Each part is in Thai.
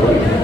เ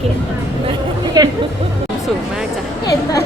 เกเมื่อกี้สูงมากจ้ะเห็นแต่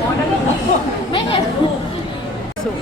ไม่เห็นสูง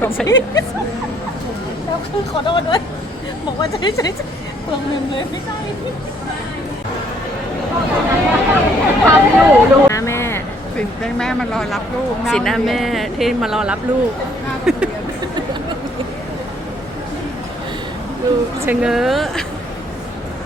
ผมใส่แล้วคือขอโทษด้วยบอกว่าจะได้ใช้เปลืองเงินเลยไม่ใช่หน้าแม่สินแม่มารอรับลูกสีหน้าแม่ที่มารอรับลูกลูกชะเง้อ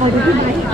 Mau.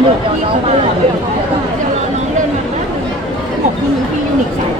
หมดน้องมาเดี๋ยวรอน้องเดินมาขอบคุณพี่ยูนิคสาม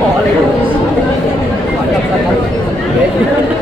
ขออะไรขอจับสมัคร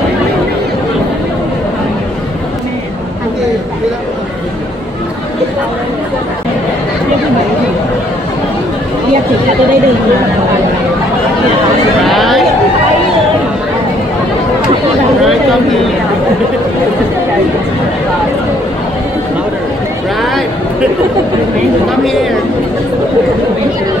Right. Come here.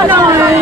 เขาจะไม่หน่อย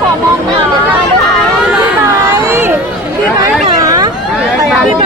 ขอมองหน้าพี่ใบค่ะพี่ใบพี่ใบค่ะพี่ใบ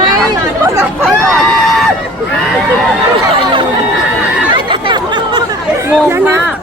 งงมาก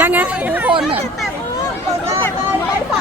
ยังไงทุกคนเนี่ย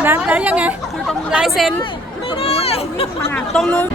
แล้วแล้วยังไงลายเซ็นตรงนู้น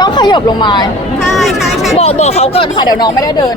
ต้องขยับลงมา ใช่ใช่ใช่บอกบอกเขาก่อนค่ะเดี๋ยวน้องไม่ได้เดิน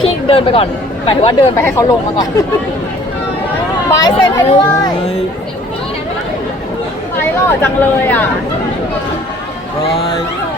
พี่เดินไปก่อนหมายถึงว่าเดินไปให้เขาลงมาก่อนบายเซ็นให้ด้วยบายหล่อจังเลยอะ Right.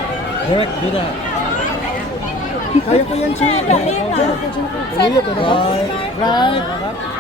Eric, do that. ใครยังไม่ยันชี้เรียกเลยนะครับ Right. ไร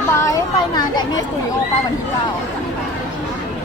บายไปงานแดนนี่สตูดิโอป่ะวันที่เก้า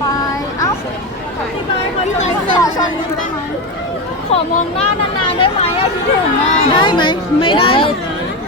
บายเอ้าพี่บายขอยู่ไหนขอชนได้ไหมขอมองหน้านานๆได้ไหมอะคิดถึงแม่ได้ไหมไม่ได้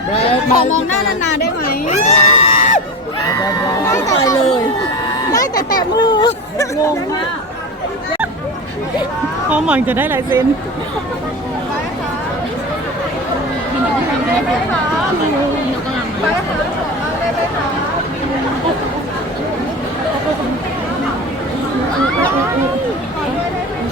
ไรขอมองหน้านานๆได้ไหมไม่ไปเลย ได้แต่แตะมือ งงมาก ความหวังจะได้ลายเซ็น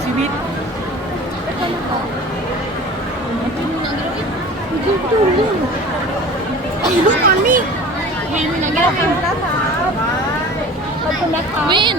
ชีวิตวิน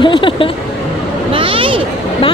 ก่ไม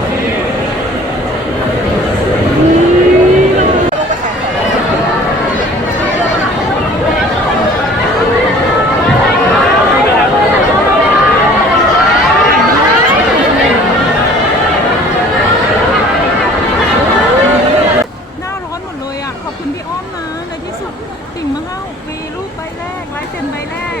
่าร้อนหมดเลยอะ ขอบคุณพี่อ้อมนะ ในที่สุดติ่งมาเข้ามีรูปใบแรกลายเซ็นใบแรก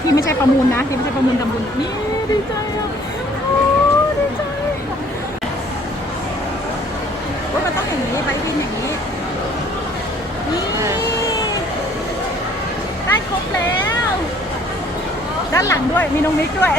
ที่ไม่ใช่ประมูลนะ ที่ไม่ใช่ประมูลทำบุญนี่ ดีใจอะโอ้ดีใจว่ามันต้องอย่างนี้ไปบินอย่างนี้ นี่ ได้ครบแล้ว ด้านหลังด้วยมีน้องมิกด้วย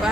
ไป